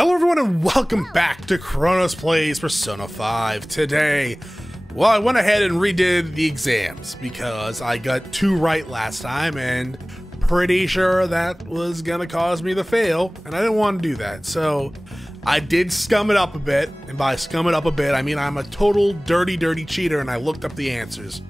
Hello everyone and welcome back to Chronos Plays Persona 5. Today, well I went ahead and redid the exams because I got two right last time and pretty sure that was gonna cause me to fail and I didn't want to do that. So I did scum it up a bit and by scum it up a bit I mean I'm a total dirty dirty cheater and I looked up the answers.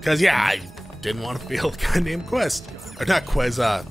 Cause yeah, I didn't want to fail the named Quest. Or not quiz, uh,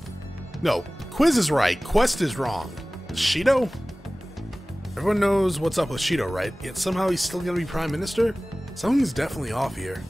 no, Quiz is right, Quest is wrong. Shido? Everyone knows what's up with Shido, right? Yet somehow he's still gonna be Prime Minister? Something's definitely off here.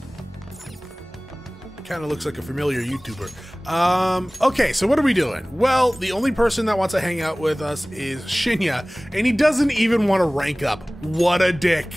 Kinda looks like a familiar YouTuber. Um, okay, so what are we doing? Well, the only person that wants to hang out with us is Shinya, and he doesn't even want to rank up. What a dick.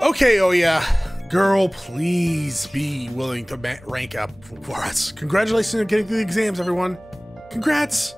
Okay, oh yeah. Girl, please be willing to rank up for us. Congratulations on getting through the exams, everyone. Congrats!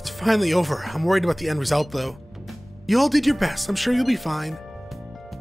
It's finally over. I'm worried about the end result, though. You all did your best. I'm sure you'll be fine.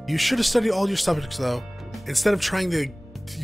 You should have studied all your subjects, though, instead of trying to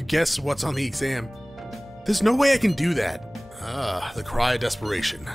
guess what's on the exam. There's no way I can do that. Ah, the cry of desperation.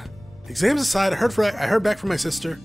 Exams aside, I heard, for, I heard back from my sister.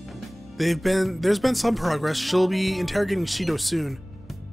They've been there's been some progress. She'll be interrogating Shido soon.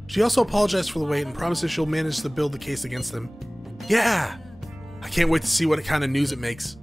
She also apologized for the wait and promises she'll manage to build the case against them. Yeah! I can't wait to see what kind of news it makes.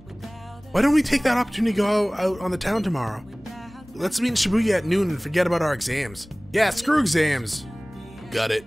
Why don't we take that opportunity to go out on the town tomorrow? Let's meet in Shibuya at noon and forget about our exams. Yeah, screw exams. Got it.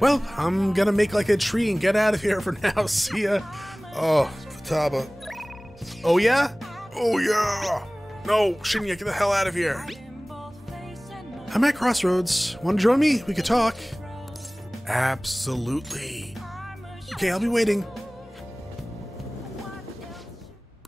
Well, I'm gonna make like a tree and get out of here for now. See ya. Oh, Futaba. Oh yeah? Oh yeah! No, Shinya, get the hell out of here. I'm at Crossroads. Wanna join me? We could talk. Absolutely. Okay, I'll be waiting.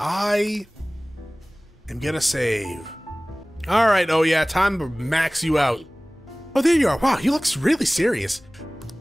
I am gonna save. Alright, oh yeah, time to max you out. Oh, there you are. Wow, you look really serious.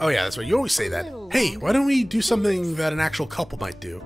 Oh yeah, that's right. You always say that. Hey, why don't we do something that an actual couple might do?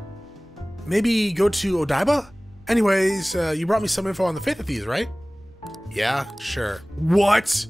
Maybe go to Odaiba? Anyways, uh, you brought me some info on the Fate of Thieves, right? Yeah, sure. What?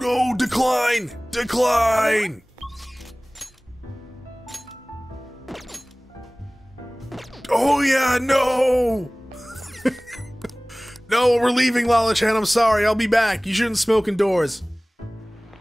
No, decline! Decline! Oh yeah, no! no, we're leaving, Lala-chan. I'm sorry. I'll be back. You shouldn't smoke indoors.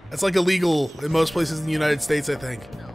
That's like illegal in most places in the United States, I think. No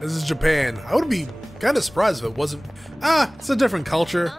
this is Japan. I would be kind of surprised if it wasn't. Ah, it's a different culture.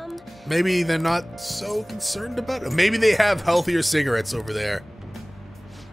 Maybe they're not so concerned about it. Maybe they have healthier cigarettes over there.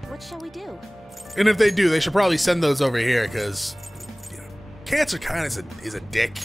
What shall we do? And if they do, they should probably send those over here, because you know, cancer kind of is a, is a dick.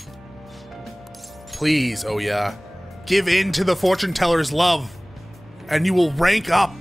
Please, oh yeah. Give in to the fortune teller's love, and you will rank up.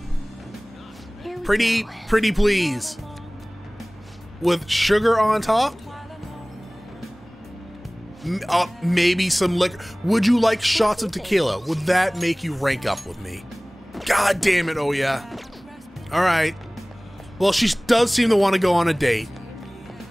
Pretty, pretty please. With sugar on top? Uh, maybe some liquor. Would you like shots of tequila? Would that make you rank up with me? God damn it, oh yeah. Alright. Well, she does seem to want to go on a date.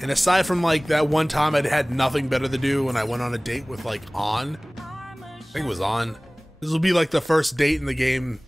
And aside from like that one time I'd had nothing better to do when I went on a date with like Ann, I think it was Ann. This will be like the first date in the game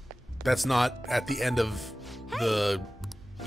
that's not at the end of the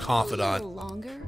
confidant. longer,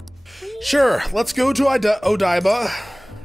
Sure, let's go to Ida Odaiba.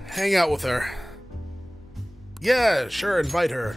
Hang out with her. Yeah, sure, invite her.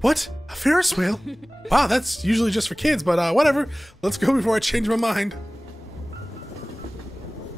What? A Ferris wheel? wow, that's usually just for kids, but uh, whatever. Let's go before I change my mind.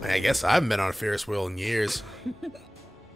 I guess I haven't been on a Ferris wheel in years.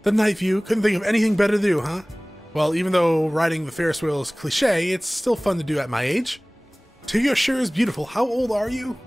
the night view. Couldn't think of anything better to do, huh? Well, even though riding the Ferris wheel is cliche, it's still fun to do at my age. Tokyo sure is beautiful. How old are you?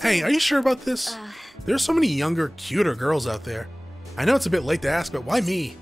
Hey, are you sure about this? Uh, There's so many younger, cuter girls out there. I know it's a bit late to ask, but why me?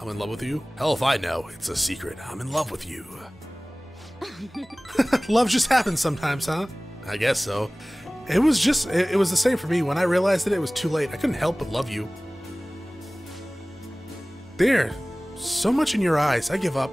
I'm in love with you? Hell if I know. It's a secret. I'm in love with you. love just happens sometimes, huh? I guess so. It was just, it, it was the same for me. When I realized that it was too late, I couldn't help but love you. There, so much in your eyes. I give up.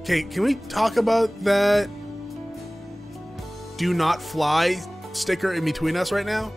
Okay, can we talk about that do not fly sticker in between us right now?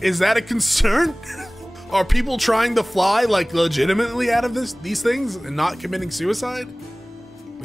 Is that a concern? Are people trying to fly like legitimately out of this these things and not committing suicide?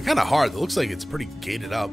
Kind of hard. It looks like it's pretty gated up.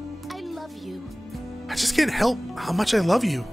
I love you. I just can't help how much I love you.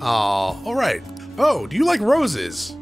Oh, all right. Oh, do you like roses?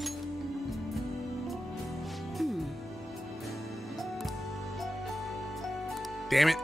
Damn it.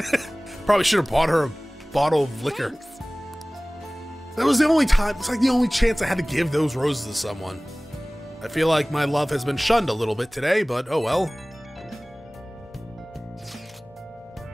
Probably should have bought her a bottle of liquor. Thanks. That was the only time, it's like the only chance I had to give those roses to someone. I feel like my love has been shunned a little bit today, but oh well.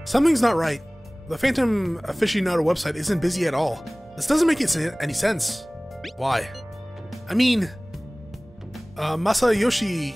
Something's not right. The Phantom Aficionado website isn't busy at all. This doesn't make any sense. Why? I mean, uh, Masayoshi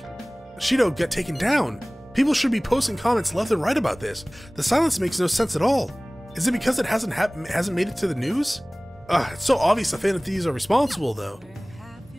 Shido got taken down. People should be posting comments left and right about this. The silence makes no sense at all. Is it because it hasn't hasn't made it to the news? Ugh, it's so obvious the Phantom Thieves are responsible, though.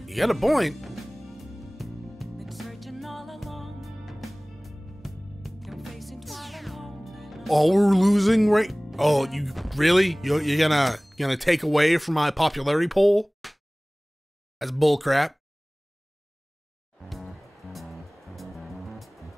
You got a point. Oh, we're losing right. Oh, you really? You you're gonna you gonna take away from my popularity poll? That's bullcrap.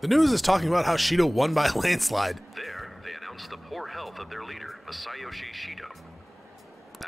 The news is talking about how Shido won by a landslide. There, they announced the poor health of their leader, Masayoshi Shido.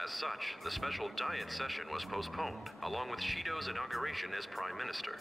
As such, the special diet session was postponed, along with Shido's inauguration as prime minister.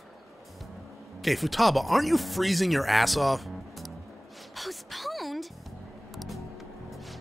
Okay, Futaba, aren't you freezing your ass off? Postponed?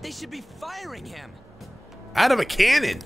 They should be firing him. Out of a cannon.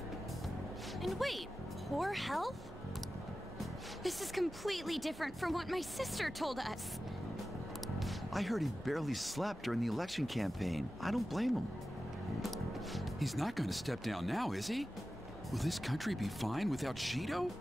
And wait, poor health? This is completely different from what my sister told us. I heard he barely slept during the election campaign. I don't blame him. He's not going to step down now, is he? Will this country be fine without Shido?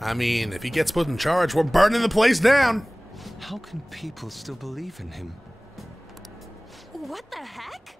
I mean, if he gets put in charge, we're burning the place down. How can people still believe in him? What the heck?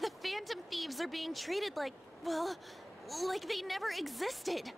The Phantom are being treated like, well, like they never existed.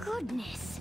Goodness.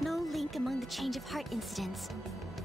No link among the change of heart incidents.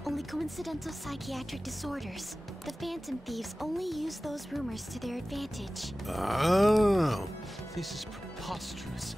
Only coincidental psychiatric disorders. The Phantom Thieves only use those rumors to their advantage. Oh. This is preposterous.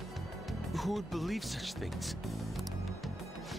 Who would believe such things?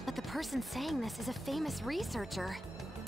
But the person saying this is a famous researcher.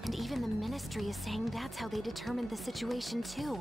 And even the Ministry is saying that's how they determined the situation too.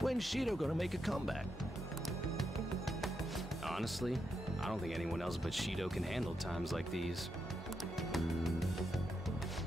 When's Shido gonna make a comeback? Honestly, I don't think anyone else but Shido can handle times like these.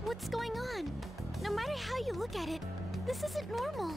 What's going on? No matter how you look at it, this isn't normal.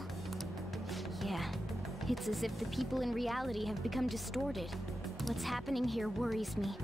Yeah, it's as if the people in reality have become distorted. What's happening here worries me.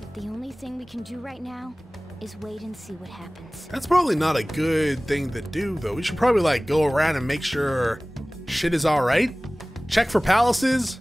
But the only thing we can do right now is wait and see what happens. That's probably not a good thing to do, though. We should probably, like, go around and make sure shit is alright. Check for palaces.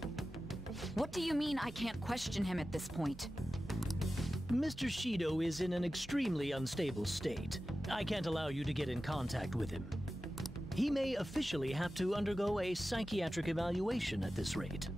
What do you mean I can't question him at this point? Mr. Shido is in an extremely unstable state. I can't allow you to get in contact with him. He may officially have to undergo a psychiatric evaluation at this rate.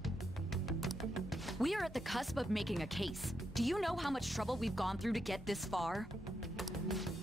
We are at the cusp of making a case. Do you know how much trouble we've gone through to get this far?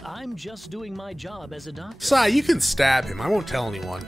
I'm just doing my job as a doctor. Sae, you can stab him. I won't tell anyone.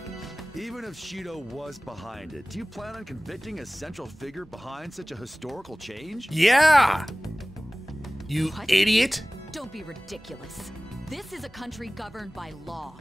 Even if Shido was behind it, do you plan on convicting a central figure behind such a historical change? Yeah! You What? idiot! Don't be ridiculous. This is a country governed by law.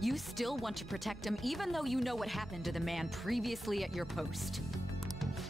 You still want to protect him even though you know what happened to the man previously at your post.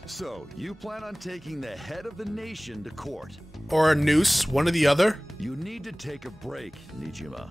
So, you plan on taking the head of the nation to court? Or a noose, one or the other. You need to take a break, Niijima.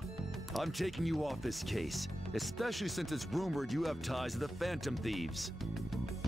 I'm taking you off this case, especially since it's rumored you have ties to the Phantom Thieves.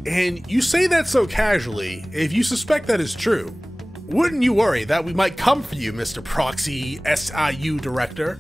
And you say that so casually. If you suspect that is true, wouldn't you worry that we might come for you, Mr. Proxy SIU Director?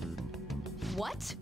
What?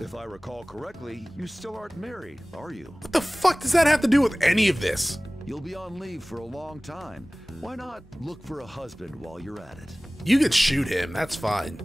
If I recall correctly, you still aren't married, are you? What the fuck does that have to do with any of this? You'll be on leave for a long time. Why not look for a husband while you're at it? You could shoot him, that's fine.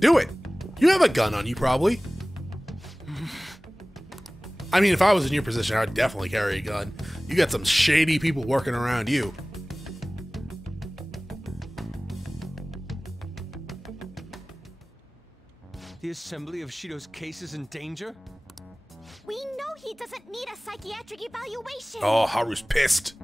Do it! You have a gun on you, probably. I mean, if I was in your position, I would definitely carry a gun. You got some shady people working around you. The assembly of Shido's case is in danger? We know he doesn't need a psychiatric evaluation. Oh, Haru's pissed.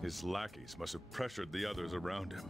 His lackeys must have pressured the others around him.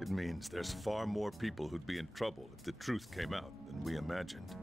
It means there's far more people who'd be in trouble if the truth came out than we imagined.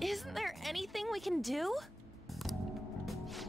Isn't there anything we can do?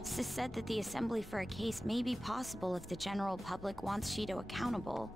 Sis said that the assembly for a case may be possible if the general public wants Shido accountable.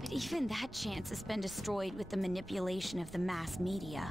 But even that chance has been destroyed with the manipulation of the mass media.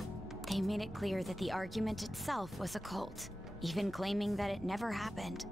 They made it clear that the argument itself was a cult, even claiming that it never happened.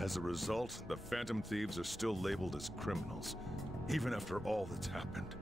As a result, the Phantom Thieves are still labeled as criminals, even after all that's happened.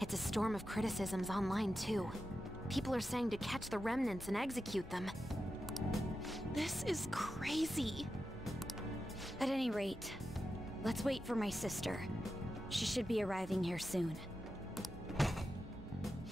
It's a storm of criticisms online, too. People are saying to catch the remnants and execute them. This is crazy. At any rate, let's wait for my sister. She should be arriving here soon.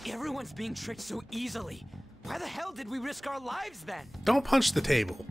Everyone's being tricked so easily. Why the hell did we risk our lives then? Don't punch the table.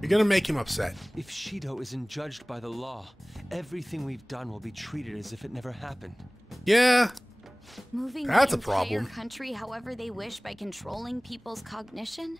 You're gonna make him upset. If Shido isn't judged by the law, everything we've done will be treated as if it never happened. Yeah. Moving That's the a problem. entire country however they wish by controlling people's cognition?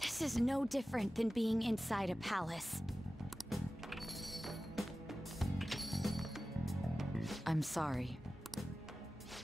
This is no different than being inside a palace. I'm sorry.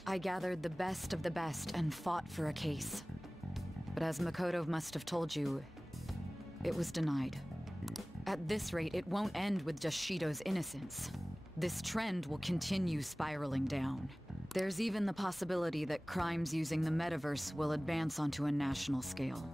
I gathered the best of the best and fought for a case. But as Makoto must have told you, it was denied. At this rate, it won't end with just innocence. This trend will continue spiraling down. There's even the possibility that crimes using the metaverse will advance onto a national scale.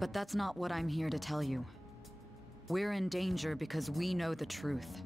But that's not what I'm here to tell you. We're in danger because we know the truth.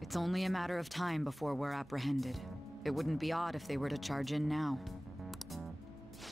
It's only a matter of time before we're apprehended. It wouldn't be odd if they were to charge in now.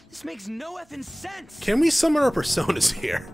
This makes no effing sense! Can we summon our personas here?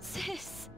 Sis!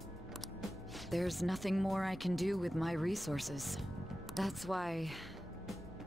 There's nothing more I can do with my resources. That's why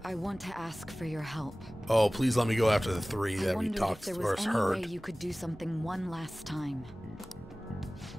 I want to ask for your help. Oh, please let me go after the three I that we wondered talked if there or was any heard. way you could do something one last time.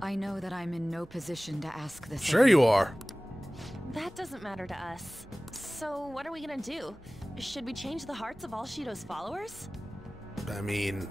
I know that I'm in no position to ask this. of Sure you are. That doesn't matter to us. So what are we gonna do? Should we change the hearts of all Shido's followers? I mean,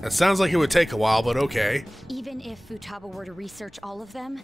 that sounds like it would take a while, but okay. Even if Futaba were to research all of them,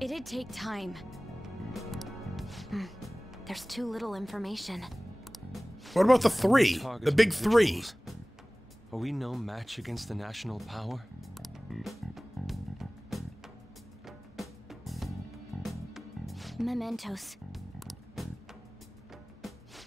it'd take time. Hmm. There's too little information. What about the three? The big three? Are we no match against the national power? Mementos.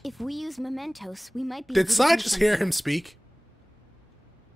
If we use mementos, we might be. Did able Sae do just hear him speak?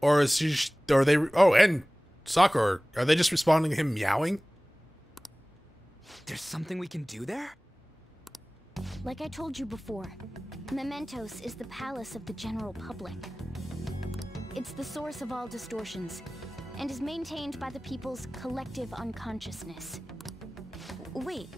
Or is she? sh- Or are they? Oh, and Sakura, are they just responding to him meowing? There's something we can do there? Like I told you before, Mementos is the palace of the general public. It's the source of all distortions, and is maintained by the people's collective unconsciousness. Wait,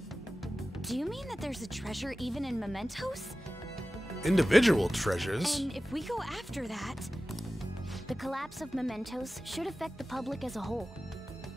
do you mean that there's a treasure even in Mementos? Individual treasures. And if we go after that, the collapse of Mementos should affect the public as a whole.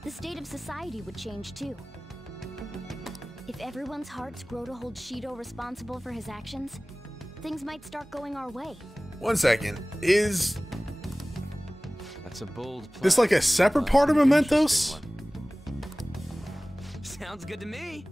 The state of society would change too. If everyone's hearts grow to hold Shido responsible for his actions, things might start going our way. One second. Is That's a bold plan. this like a separate part of Mementos? Sounds good to me.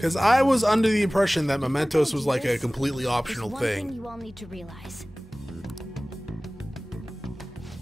Because I was under the impression that Mementos was like a completely There's optional one thing thing. you all need to realize.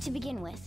To begin with,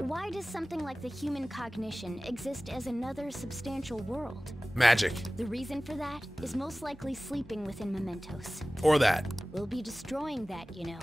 why does something like the human cognition exist as another substantial world? Magic. The reason for that is most likely sleeping within Mementos. Or that. We'll be destroying that, you know.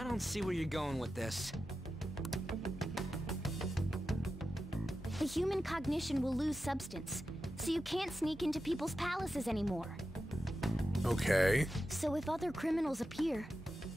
I don't see where you're going with this. The human cognition will lose substance, so you can't sneak into people's palaces anymore. Okay. So if other criminals appear,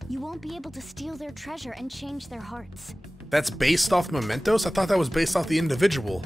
you won't be able to steal their treasure and change their hearts. That's based off Mementos? I thought that was based off the individual.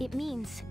It means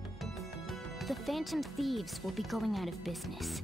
the Phantom Thieves will be going out of business.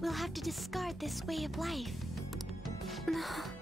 We'll have to discard this way of life.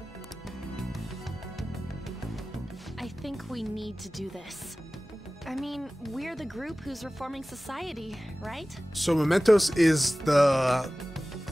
think we need to do this. I mean, we're the group who's reforming society, right? So Mementos is the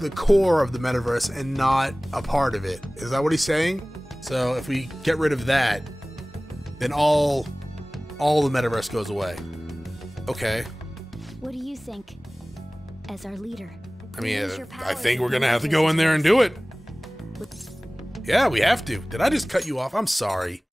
the core of the metaverse and not a part of it. Is that what he's saying? So if we get rid of that, then all all the metaverse goes away. Okay. What do you think? As our leader. I mean, Use I think we're gonna have to go in there and do it. Yeah, we have to. Did I just cut you off? I'm sorry.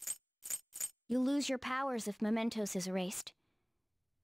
You lose your powers if Mementos is erased.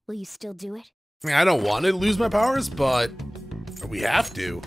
Will you still do it? I mean, I don't want to lose my powers, but we have to.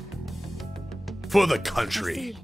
For the country. see.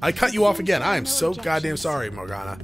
I cut you off again. I am No so objections. goddamn sorry, Morgana.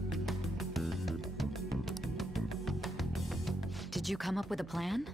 Did you come up with a plan?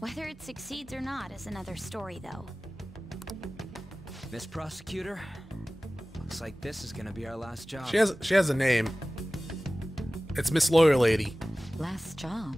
Whether it succeeds or not is another story, though. Miss Prosecutor, looks like this is gonna be our last job. She has she has a name. It's Miss Lawyer Lady. Last job.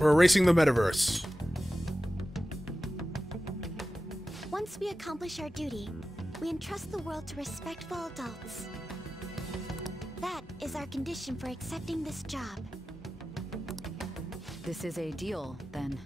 We're erasing the metaverse. Once we accomplish our duty, we entrust the world to respectful adults. That is our condition for accepting this job. This is a deal, then.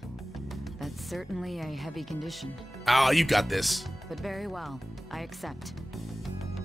That's certainly a heavy condition. Oh, you got this. But very well. I accept.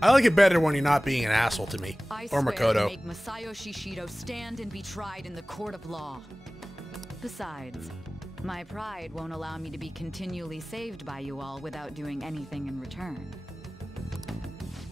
I like it better when you're not being an asshole to me. I or swear to Makoto. make Masayoshi Shido stand and be tried in the court of law. Besides, my pride won't allow me to be continually saved by you all without doing anything in return.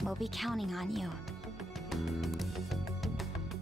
We'll be counting on you.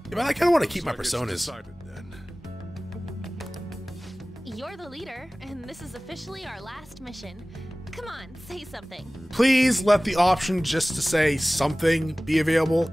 Yeah, but I kind of want to keep my Looks like personas. You're the leader, and this is officially our last mission. Come on, say something. Please let the option just to say something be available.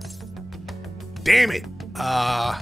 Damn it. Uh,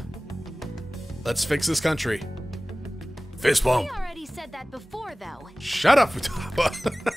let's fix this country. Fist bump. We already said that before, though. Shut up, Futaba.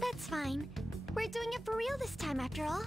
That's fine. We're doing it for real this time, after all.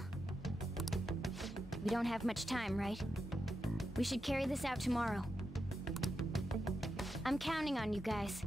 We don't have much time, right? We should carry this out tomorrow. I'm counting on you guys.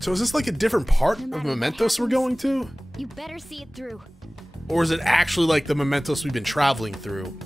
so is this like a different part No of Mementos we're going to? You better see it through. Or is it actually like the Mementos we've been traveling through?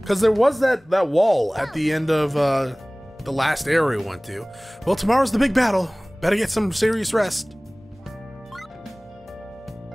Because there was that, that wall at the end of uh, the last area we went to. Well, tomorrow's the big battle. Better get some serious rest.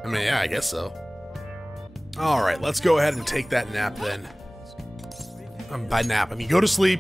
I mean, yeah, I guess so. All right, let's go ahead and take that nap then. Um, by nap, I mean go to sleep.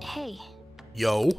Hey, Yo.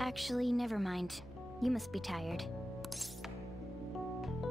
actually, never mind. You must be tired.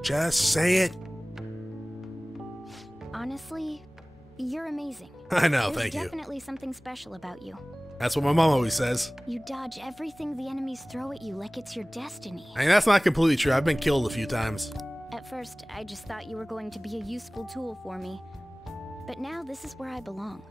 Just say it. Honestly, you're amazing. I know, There's thank you. There's definitely something special about you. That's what my mom always says. You dodge everything the enemies throw at you like it's your destiny. I mean, that's not completely true. I've been killed a few times. At first, I just thought you were going to be a useful tool for me. But now this is where I belong.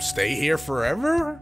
Stay here forever?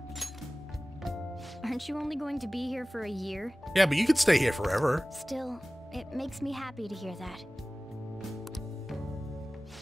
Aren't you only going to be here for a year? Yeah, but you could stay here forever. Still, it makes me happy to hear that.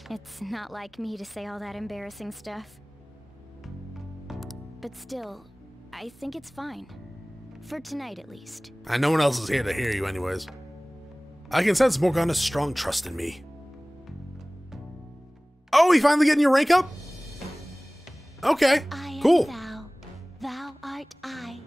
It's not like me to say all that embarrassing stuff. But still, I think it's fine. For tonight, at least. And no one else is here to hear you, anyways. I can sense Morgana's strong trust in me. Oh, we finally getting your rank up? Okay, cool. thou. Thou art I.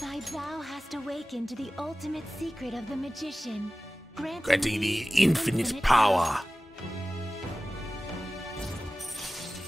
Thy vow hast awakened to the ultimate secret of the magician, granting, Granting the infinite power.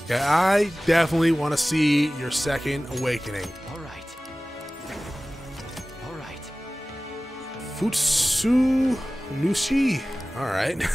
Yeah, I definitely want to see your second awakening. All right. All right. Futsu Nushi. All right.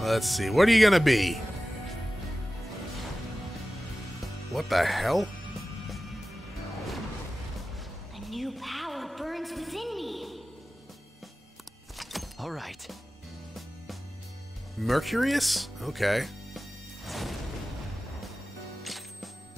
Let's see. What are you gonna be? What the hell? All right. Mercurius? Okay.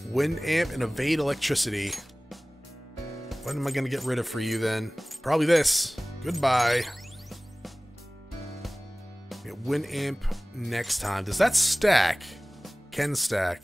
Wind amp and evade electricity. What am I gonna get rid of for you then? Probably this. Goodbye. Yeah, wind amp next time. Does that stack? Can stack.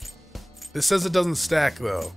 This says it doesn't stack though.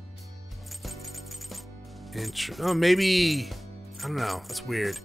Int oh, maybe. I don't know. That's weird.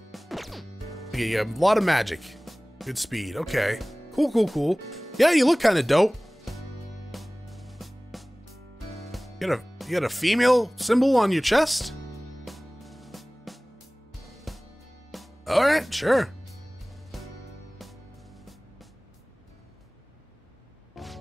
Okay, have a lot of magic. Good speed. Okay. Cool, cool, cool. Yeah, you look kind of dope. You got a you got a female symbol on your chest? All right, sure.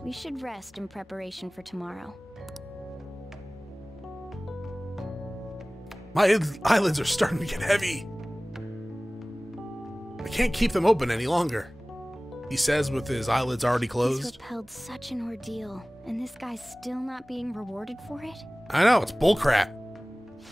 We should rest in preparation for tomorrow. My eyelids are starting to get heavy. Can't keep them open any longer. He says with his eyelids already closed. He's repelled such an ordeal, and this guy's still not being rewarded for it? I know, it's bullcrap.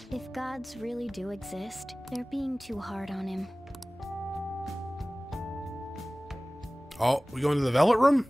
If gods really do exist, they're being too hard on him. Oh, we going to the Velvet Room?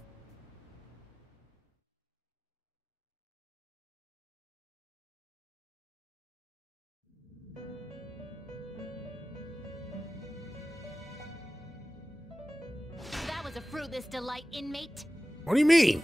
Fruitless inmate. What do you mean?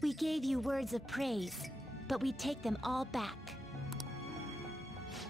We gave you words of praise, but we take them all back.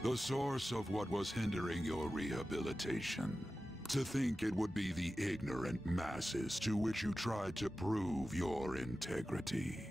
The source of what was hindering your rehabilitation. To think it would be the ignorant masses to which you tried to prove your integrity.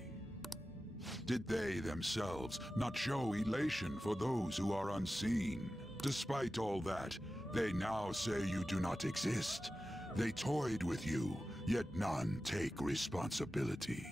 Did they themselves not show elation for those who are unseen? Despite all that, they now say you do not exist. They toyed with you, yet none take responsibility.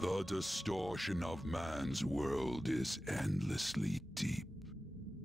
The distortion of man's world is endlessly deep.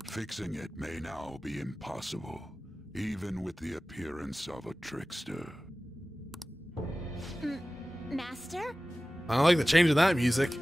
Fixing it may now be impossible, even with the appearance of a trickster. M Master? I don't like the change in that music.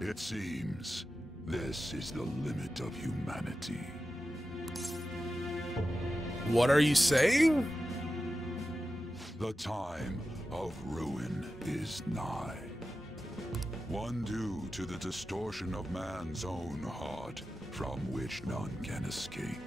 It seems this is the limit of humanity. What are you saying? The time of ruin is nigh. One due to the distortion of man's own heart, from which none can escape.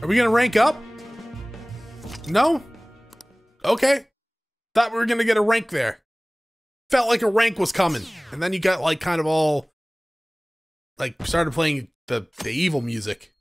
Are we gonna rank up? No? Okay. Thought we were gonna get a rank there. Felt like a rank was coming. And then you got like kind of all like started playing the, the evil music.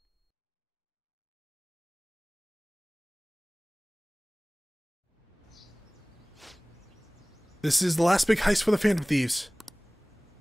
This is the last big heist for the Phantom Thieves.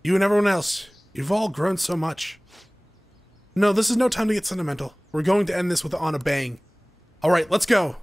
You and everyone else, you've all grown so much. No, this is no time to get sentimental. We're going to end this with on a bang. All right, let's go.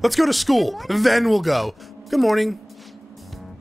Let's go to school, then we'll go. Good morning.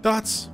Thoughts?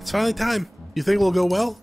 It's finally time. You think it'll go well?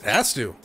It has to.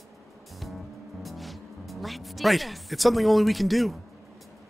Let's do Right, this. it's something only we can do.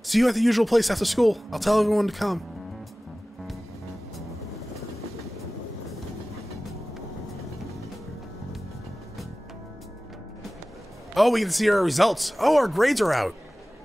See you at the usual place after school. I'll tell everyone to come. Oh, we can see our results. Oh, our grades are out.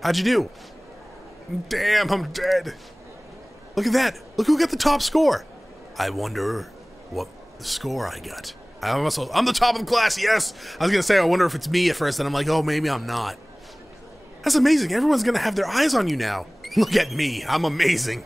How'd you do? Damn, I'm dead. Look at that. Look who got the top score. I wonder the score I got. I'm also I'm the top of the class. Yes. I was gonna say I wonder if it's me at first, and I'm like, oh, maybe I'm not. That's amazing. Everyone's gonna have their eyes on you now. Look at me. I'm amazing.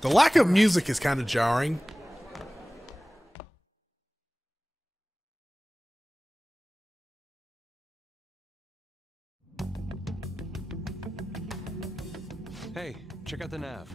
The lack of music is kind of jarring. Hey, check out the nav.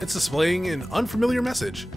It's displaying an unfamiliar message.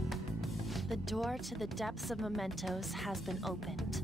The door to the depths of mementos has been opened.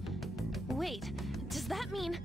Wait, does that mean...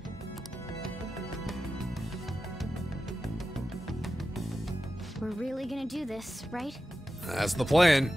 We're really gonna do this, right? That's the plan.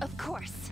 Of course.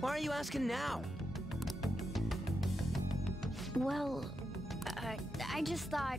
Why are you asking now? Well, I, I just thought,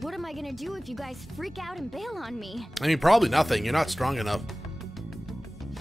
what am I gonna do if you guys freak out and bail on me? I mean, probably nothing. You're not strong enough.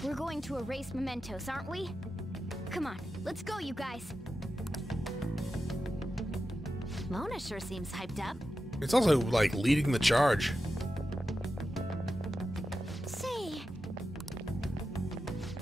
We're going to erase mementos, aren't we? Come on, let's go, you guys. Mona sure seems hyped up. It's also like leading the charge. Say,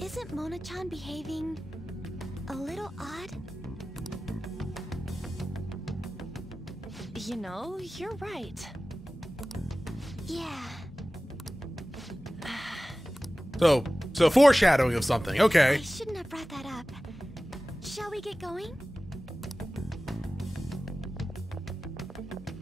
isn't Mona-chan behaving a little odd? You know, you're right. Yeah. So, so foreshadowing of something. Okay. I shouldn't have brought that up. Shall we get going?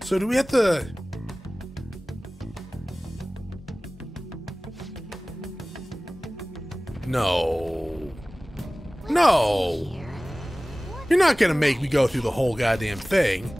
So do we have to? No. No. You're not gonna make me go through the whole goddamn thing.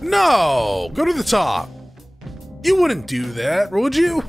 No! Go to the top. You wouldn't do that, would you?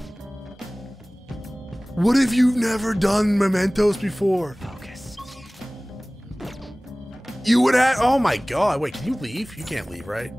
What if you've never done mementos before? Focus. You would have. Oh my god. Wait, can you leave? You can't leave, right?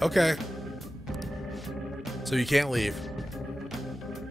Okay. So you can't leave.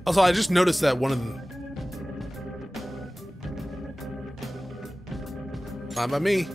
Also, I just noticed that one of them. Fine by me.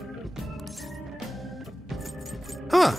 Huh.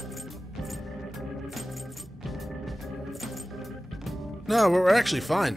No, we're actually fine.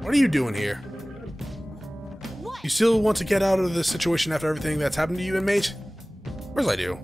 What are you doing here? You still want to get out of the situation after everything that's happened to you, inmate? Of course I do.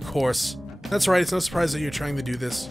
Of course. That's right, it's no surprise that you're trying to do this.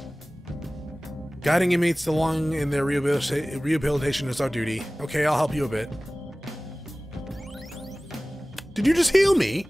Guiding inmates along in their rehabilita rehabilitation is our duty. Okay, I'll help you a bit. Did you just heal me?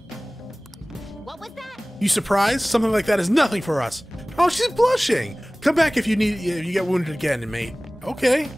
What was that? You surprised? Something like that is nothing for us. Oh, she's blushing. Come back if you need if you get wounded again, mate. Okay.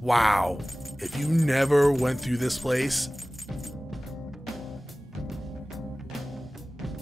Wow. If you never went through this place,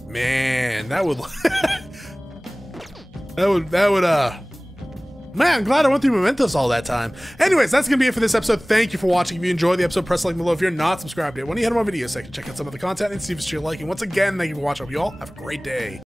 man, that would that would that would uh Man, I'm glad I went through Mementos all that time. Anyways, that's going to be it for this episode. Thank you for watching. If you enjoyed the episode, press like below. If you're not subscribed yet, when you head to my video section, check out some of the content and see if it's your liking. Once again, thank you for watching. Hope you all have a great day.